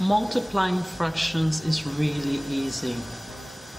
Multiplying fractions is really easy.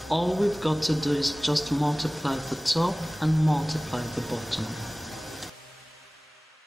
All we've got to do is just multiply the top and multiply the bottom.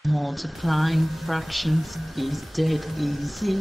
Multiplying fractions is dead easy.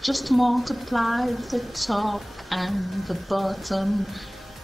Just multiply the top and the bottom.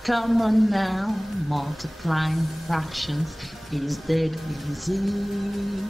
Come on now, multiplying fractions is dead easy.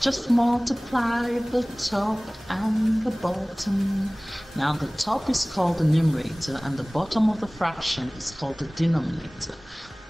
Just multiply the top and the bottom. Now the top is called the numerator and the bottom of the fraction is called the denominator.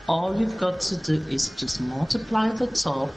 All you've got to do is just multiply the top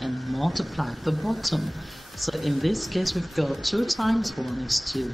and multiply the bottom. So in this case we've got 2 times 1 is 2,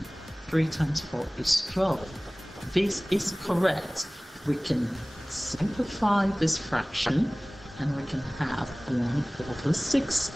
3 times 4 is 12. This is correct. We can simplify this fraction and we can have 1 over 6.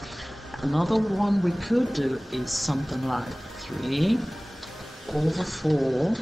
Another one we could do is something like 3 over 4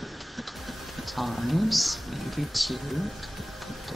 times maybe 2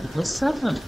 over 7.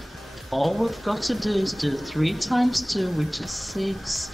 All we've got to do is do 3 times 2 which is 6,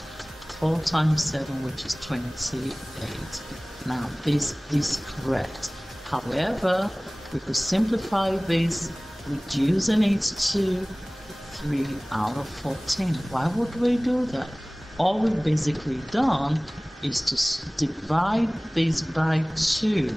4 times 7 which is 28. Now this is correct. However, we could simplify this reducing it to 3 out of 14. Why would we do that? All we've basically done is to divide this by 2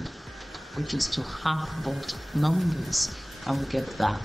which is to half both numbers and we get that.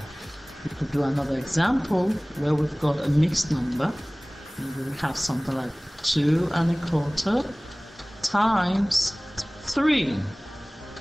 We could do another example where we've got a mixed number. We have something like 2 and a quarter times 3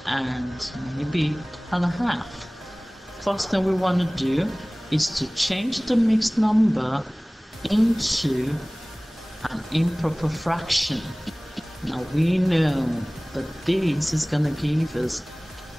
and maybe and a half. First thing we want to do is to change the mixed number into an improper fraction. Now we know that this is going to give us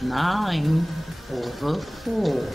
9 over 4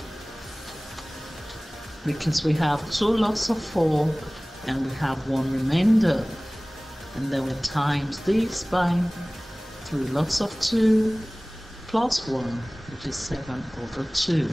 because we have two lots of 4 and we have one remainder. And then we times this by 3 lots of 2 plus 1 which is 7 over 2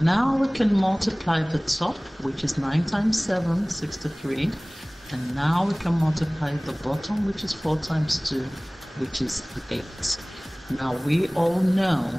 now we can multiply the top which is 9 times 7 63 and now we can multiply the bottom which is 4 times 2 which is 8 now we all know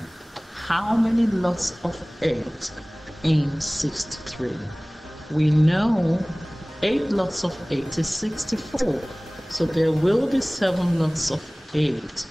how many lots of 8 in 63 we know 8 lots of 8 is 64 so there will be 7 lots of 8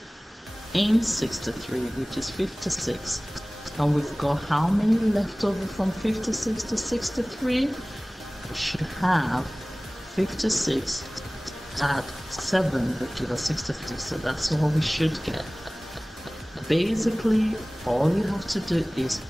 in 63 which is 56 and we've got how many left over from 56 to 63 we should have 56 at 7 would give us 63 so that's all we should get. Basically all you have to do is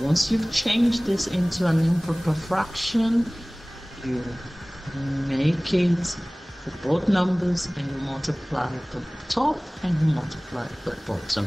once you've changed this into an improper fraction you make it for both numbers and you multiply the top and you multiply the bottom.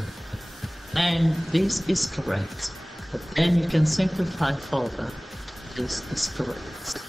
And this is correct but then you can simplify further. This is correct